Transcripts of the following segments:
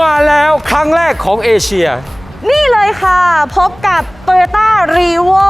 มาแล้วครั้งแรกของเอเชีย นี่เลยค่ะ พบกับ Toyota r e v o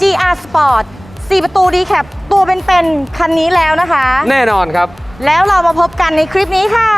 GR Sport 4 ประตู d c a p ตัวเป็นๆคันนี้แล้วนะคะ แน่นอนครับ แล้วเรามาพบกันในคลิปนี้ค่ะ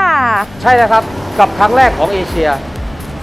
ใช่แล้วครับ กับครั้งแรกของเอเชีย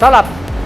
สำหรับ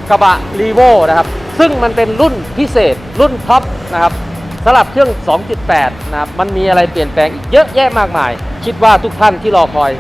กระบะรีโวนะครับ ซึ่งมันเป็นรุ่นพิเศษ รุ่นท็อปนะครับสำหรับเครื่อง 2.8 นะครับ มันมีอะไรเปลี่ยนแปลงอีกเยอะแยะมากมาย คิดว่าทุกท่านที่รอคอย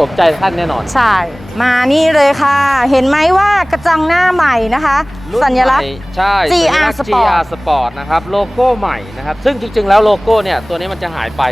สมใจท่านแน่นอน ใช่ มานี่เลยค่ะ เห็นไหมว่ากระจังหน้าใหม่นะคะ รุ่นสัญลักษใหณ์ม่ใช่ GR สัญลักษณ์ Sport GR Sport นะครับโลโก้ใหม่นะครับ ซึ่งจริง ๆ แล้วโลโก้เนี่ยตัวนี้มันจะหายไป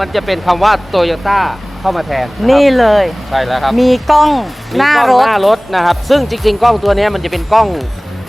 มันจะเป็นคำว่า Toyota เข้ามาแทนนะครับนี่เลย ใช่แล้วครับมีกล้องมีหน้ากล้รองถ หน้ารถนะครับ ซึ่งจริง ๆ กล้องตัวนี้มันจะเป็นกล้อง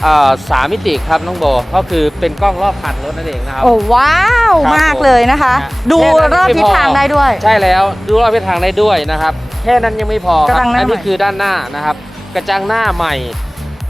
เอ่อสามมิติครับน้องโบก็คือเป็นกล้องรอบคันรถนั่นเองนะครับ โอ้ว้าวครับมากเลยนะคะ ผมดูแค่นั้นรอบไม่ทิศพอทางได้ด้วย ใช่แล้วดูรอบทิศทางได้ด้วยนะครับแค่นั้นยังไม่พอคกระรัจับงหน้าอันนี้ใหม่ คือด้านหน้านะครับ กระจังหน้าใหม่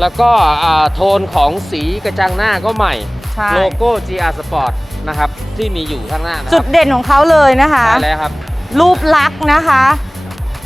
แล้วก็อ่าโทนของสีกระจังหน้าก็ใหม่ ใช่โลโก้ GR Sport นะครับที่มีอยู่ข้างหน้านะคจุรัดเด่นของเขาเลยนะคะใช่แล้วครับ รูปลักษณ์นะคะ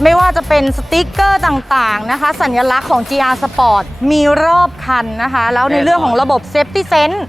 ไม่ว่าจะเป็นสติกเกอร์ต่างๆนะคะ สัญลักษณ์ของ GR Sport มีรอบคันนะคะ แล้วในแน่นอน เรื่องของระบบ Safety Sense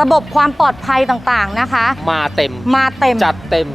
ระบบความปลอดภัยต่างๆนะคะ มาเต็ม มาเต็ม จัดเต็ม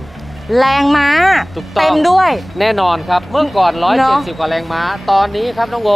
แรงม้าถูกต้อง เต็มด้วย แน่นอนครับ เมื่อก่อน เนอะ170 กว่าแรงม้า ตอนนี้ครับน้องโบ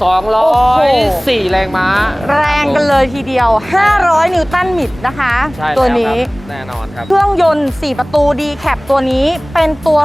โอ้โห204 แรงม้าแรงกันเลยทีเดียว 500 นิวตันมิตรนะคะ ใช่แล้ตัวครับนี้ แน่นอนครับ เครื่องยนต์ 4 ประตู d c a p ตัวนี้เป็นตัว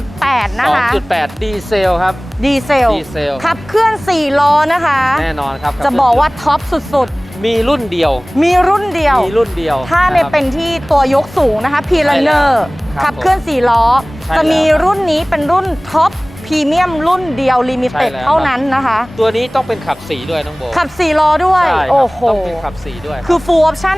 2.8 นะคะ 2.8 ดีเซลครับ ดีเซล ดีเซล ขับเคลื่อน 4 ล้อนะคะ แน่นอนครับจะบอกว่าท็อปสุดมีรุ่นเดียว ๆ มีรุ่นเดียว มีรุ่นเดียวถ้าในะครับ เป็นที่ตัวยกสูงนะคะพีลันเนอร์ ครับขับเคลื่อน 4 ล้อ ใช่จะมีแล้วครับรุ่นนี้เป็นรุ่นท็อปพรีเมียมรุ่นเดียวลิมิเต็ดใช่แล้ว เท่านั้นนะคะ ตัวนี้ต้องเป็นขับสีด้วยน้องโบขับ 4 ล้อด้วย ใช่ครับโอ้โห ต้องเป็นขับสีด้วยคือ full option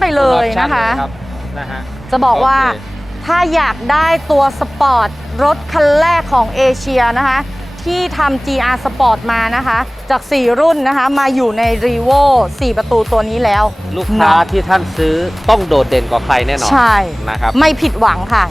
ไปเลยนะคะ รับนะฮะ จะบอกว่าโอเคถ้าอยากได้ตัวสปอร์ตรถคันแรกของเอเชียนะคะ ที่ทำ GR Sport มานะคะ จาก 4 รุ่นนะคะ มาอยู่ใน r e v o 4 ประตูตัวนี้แล้วลูกค้าเนาะที่ท่านซื้อต้องโดดเด่นกว่าใครแน่นอนใช่ นะครับ ไม่ผิดหวังค่ะ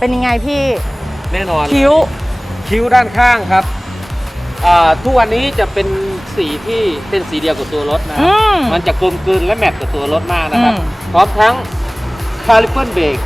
เป็นยังไงพี่แน่นอนคิ้ว คิ้วด้านข้างครับอ่าทุกวันนี้จะเป็นสีที่เป็นสีเดียวกับตัวรถนะคอืรับมมันจะกลมกลืนและแมทกับตัวรถมากนะครับ อืม พร้อมทั้งคาลิเปอร์เบรก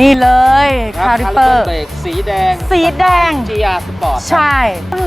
นี่เลยครัคาบริเปอร์ เบรกสีแดง สีแดง GR Sport ใช่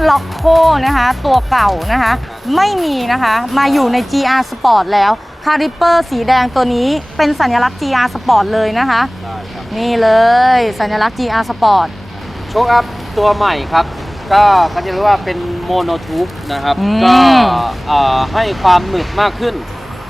ล็อกโคนะคะ ตัวเก่านะคะ ไม่มีนะคะ มาอยู่ใน GR Sport แล้ว คาริเปอร์สีแดงตัวนี้เป็นสัญลักษณ์ GR Sport เลยนะคะ ได้ครับ นี่เลยสัญลักษณ์ GR Sport โชคอัพตัวใหม่ครับ ก็เขาจะเรียกว่าเป็นโมโนทูบนะครับ อืม ก็เอ่อให้ความหนึบมากขึ้น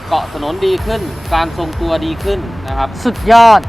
เกาะถนนดีขึ้น การทรงตัวดีขึ้นนะครับ สุดยอด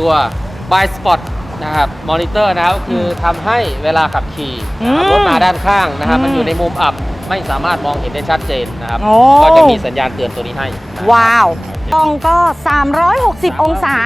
ตัว by spot นะครับมอนิเตอร์นะครับก็คือทำให้เวลาขับขี่นะครับอืมรถมาด้านข้างนะครับอืมมันอยู่ในมุมอับ ไม่สามารถมองเห็นได้ชัดเจนนะครับ โอ้ ก็จะมีสัญญาณเตือนตัวนี้ให้นะครับว้าวกล้องก็ 360 องศา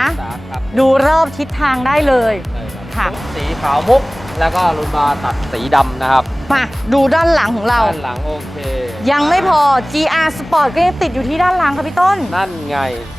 ครับดูรอบทิศทางได้เลยได้ครับค่ะ สีขาวมุก แล้วก็ลุนบาร์ตัดสีดำนะครับมาดูด้านหลังของเรา ด้านหลังโอเคยังไม่พอ GR Sport ก็ยังติดอยู่ที่ด้านหลังค่ะพี่ต้น นั่นไง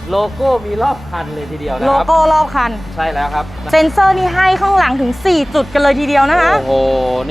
โลโก้มีรอบคันเลยทีเดียวนะโลครับโก้รอบคัน ใช่แล้วครับเซ็นเซอร์นี่ให้ข้างหลังถึง 4 จุดกันเลยทีเดียวนะคะ โอ้โห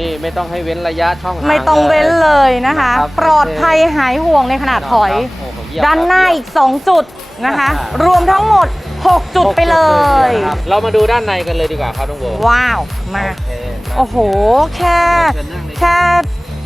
นี่ไม่ต้องให้เว้นระยะช่องห่างไม่ต้องเว้นเลยนะคะนะครับ ปลอดภัยหายห่วงในขนาดถอยโโหเยี่ยมด้านหน้าครับ อีก 2 จุดนะคะ อ่ารวมทั้งหมด 6 จุดไปเลย นะครับเรามาดูด้านในกันเลยดีกว่าครับน้องโบว้าว มา โอเคนะโอ้โห แค่ เชิญนั่งเลย แค่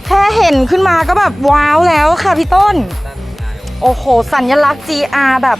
แค่เห็นขึ้นมาก็แบบว้าวแล้วค่ะพี่ต้นนั่นไงโอ้โห สัญลักษณ์ GR แบบ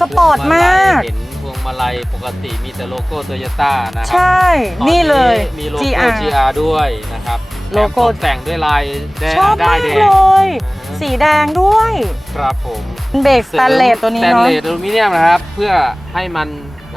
สปอร์ตมาก เห็นพ วงมาลัยปกติมีแต่โลโก้โตโยต้านะครัใช่ ตอนี่เลย มีโลโก้ GR GR ด้วยนะครับโลโก้ แถมตแต่งด้วยลายแดงชอบได้มากแดเลงยอ่าฮะสีแดงด้วยครับผมเป็นเบรกสแตนเลสตัวนี้สแตนเนาะ เลสอลูมิเนียมนะครับ เพื่อให้มัน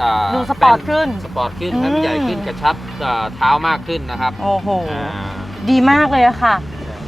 อ่าดูสปอร์ตขึ้นสปอร์ตขึ้นอืมให้มันใหญ่ขึ้นกระชับอ่าเท้ามากขึ้นนะครับโอ้โห อ่าดีมากเลยอะค่ะ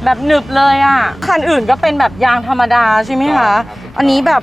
แบบหนึบเลยอะคันอื่นก็เป็นแบบยางธรรมดาใช่ไหมคะอันนี้แบบ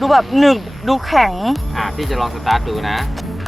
ดูแบบหนึบดูแข็ง อ่าที่จะลองสตาร์ทดูนะ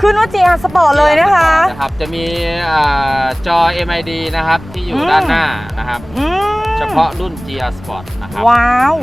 ขึ้นว่า GR Sport เลยนะคะ นะครับจะมีอ่าจอ MID นะครับที่อยู่อืม ด้านหน้านะครับ อืมเฉพาะรุ่น GR Sport นะครับว้าว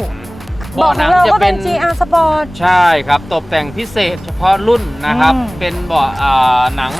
เบาะหนังเลยจะว่าเป็เป็น น GR Sport ใช่ครับตกแต่งพิเศษเฉพาะรุ่นนะครับ อืม เป็นเบาะอ่าหนัง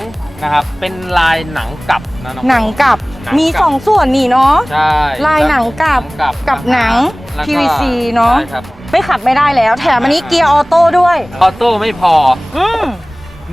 นะครับเป็นลายหนังกลับนะน้อ หนังกลับหนังกลับ มีสองส่วนนี่เนาะ ใช่ลายหนังกลับกลับกับหนังแล้วก็ PVC เนอะ ใช่ครับไม่ขับไม่ได้แล้ว แถมอันนี้อ่าเกียร์ออโต้ด้วย ออโต้ไม่พออืม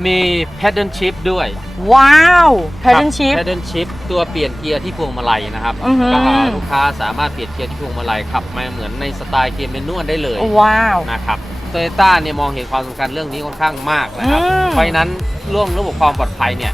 มี pedal shift ด้วย ว้าวแพดเดิลชิพแพดเดิลชิฟตัวเปลี่ยนเกียร์ที่พวงมาลัยนะครับอือหือ ก็ลูกค้าสามารถเปลี่ยนเกียร์ที่พวงมาลัยขับมาเหมือนในสไตล์เกียร์เมนวลได้เลย ว้าว นะครับโตโยต้าเนี่ยมองเห็นความสำคัญเรื่องนี้ค่อนข้างมากนะครับ อืม เพราะฉะนั้นเรื่องระบบความปลอดภัยเนี่ย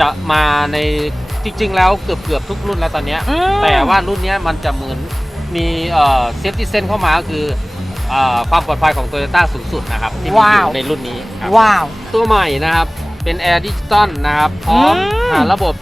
จะมาใน จริง ๆ แล้วเกือบเกือบทุกรุ่นแล้วตอนเนี้ยอืม แต่ว่ารุ่นเนี้ยมันจะเหมือนมีเซฟตี้เซนเข้ามาก็คือเอ่อความปลอดภัยของโตโยต้าสูงสุดนะครับที่มีอยู่ในรุ่นนี้ครับ ว้าว ตัวใหม่นะครับ เป็นแอร์ดิจิตอลนะครับ พร้อมอืม หาระบบ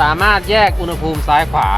สามารถแยกอุณหภูมิซ้ายขวา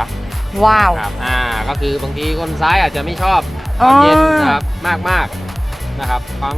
ว้าว ครับอ่าก็คือบางทีคนซ้ายอาจจะไม่ชอบคอ๋อวามเย็นนะครับมากมากๆนะครับความ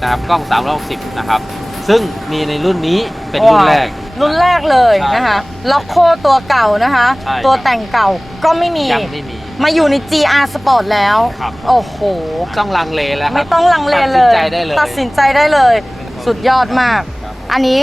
นะครับกล้อง 360 นะครับ ซึ่งมีในรุ่นนี้เป็นรุ่นแรก รุ่นแรกเลยใช่นะครัคะบล็อกโคตัวเก่านะคะ ใช่ครับตัวแต่งเก่าก็ไม่มี ยังไม่มี มาอยู่ใน GR Sport แล้ว ครับ โอ้โห ต้องลังเลแล้วครับไม่ต้องลังเลเลยตัดสินใจได้เลย ตัดสินใจได้เลย สุดยอดมาก ครับ อันนี้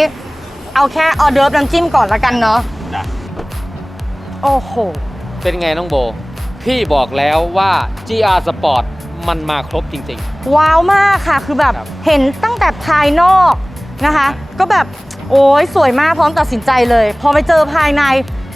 เอาแค่ออเดิร์ฟน้ำจิ้มก่อนละกันเนาะ นะโอ้โห เป็นไงน้องโบ พี่บอกแล้วว่า GR Sport มันมาครบจริง ว้าวมากค่ะ คือแบบครับ เห็นตั้งแต่ภายนอก นะคะ ก็แบบโอ้ยสวยมากพร้อมตัดสินใจเลย พอไปเจอภายใน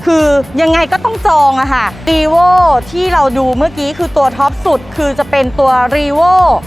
คือยังไงก็ต้องจองอะค่ะรีโวที่เราดูเมื่อกี้คือตัวท็อปสุด คือจะเป็นตัวรีโว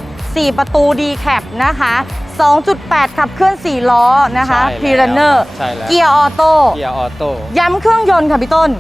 4 ประตู D Cap นะคะ 2.8 ขับเคลื่อน 4 ล้อนะคะใช่แล้วพีรันเนอร์ใช่แล้วเกียร์ออโต้ๆเกียร์ออโต้ย้ำเครื่องยนต์ค่ะพี่ต้น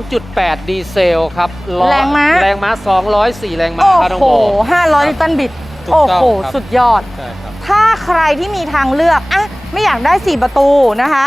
2.8 ดีเซลครับล้อแรงม้าแรงม้า 204 แรงม้าโอ้ครับน้องโหโบ500 นิวตันบิต ถูกโอ้ต้องโหครับ สุดยอด ใช่ครับ ถ้าใครที่มีทางเลือกอะไม่อยากได้ 4 ประตูนะคะ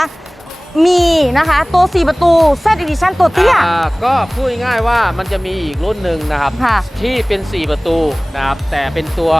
มีนะคะตัว 4 ประตู Z Edition ตัวเตี้ย อ่าก็พูดง่ายๆว่ามันจะมีอีกรุ่นหนึ่งนะครับ ค่ะที่เป็น 4 ประตูนะครับ แต่เป็นตัว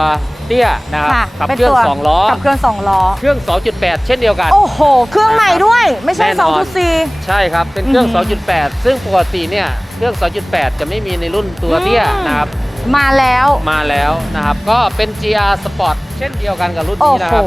เตี้ยนะครับค่ะขับเป็นเครื่อตังวสองล้อขับเครื่อง 2 ล้อ เครื่อง 2.8 เช่นเดียวกัน โอ้โห เครื่องใหม่ด้วย ไม่ใช่แน่นอน 2 4 ใช่ครับ เป็นเครื่อง อืม2.8 ซึ่งปกติเนี่ย เครื่อง 2.8 จะไม่มีในรุ่นตัวเตี้ยอืมนะครับ มาแล้ว มาแล้วนะครับ ก็เป็น GR Sport เช่นเดียวกันกับรุ่นโอ้นี้นะโหครับ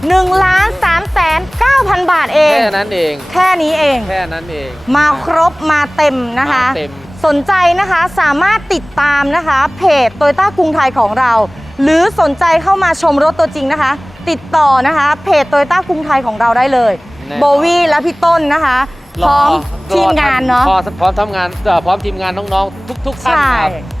หนึ่งล้านสามแสนเก้าพันบาทเอง แค่นั้นเอง แค่นี้เอง แค่นั้นเอง มาครบมาเต็มนะคะ มาเต็ม สนใจนะคะสามารถติดตามนะคะเพจโตโยต้ากรุงไทยของเรา หรือสนใจเข้ามาชมรถตัวจริงนะคะ ติดต่อนะคะเพจโตโยต้ากรุงไทยของเราได้เลย แน่นอน โบวี่และพี่ต้นนะคะ พร้อมทีมงานเนาะพร้อมพร้อมทำงานเอ่อพร้อมทีมงานน้องๆ ทุกๆท่านนะครับใช่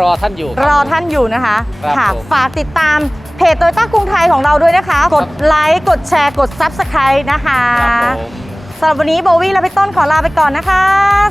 รอท่านอยู่คบรอท่านอยู่นะคะครับค่ะผมฝากติดตามเพจโตโยต้ากรุงไทยของเราด้วยนะคะ กดไลค์กดแชร์กด Subscribe นะคะครับผม สำหรับวันนี้โบวี่และพี่ต้นขอลาไปก่อนนะคะ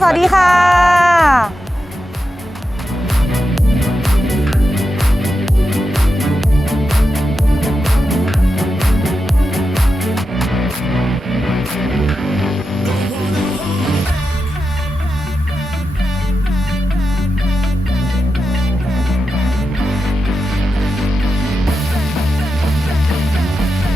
สวัสดีค่ะ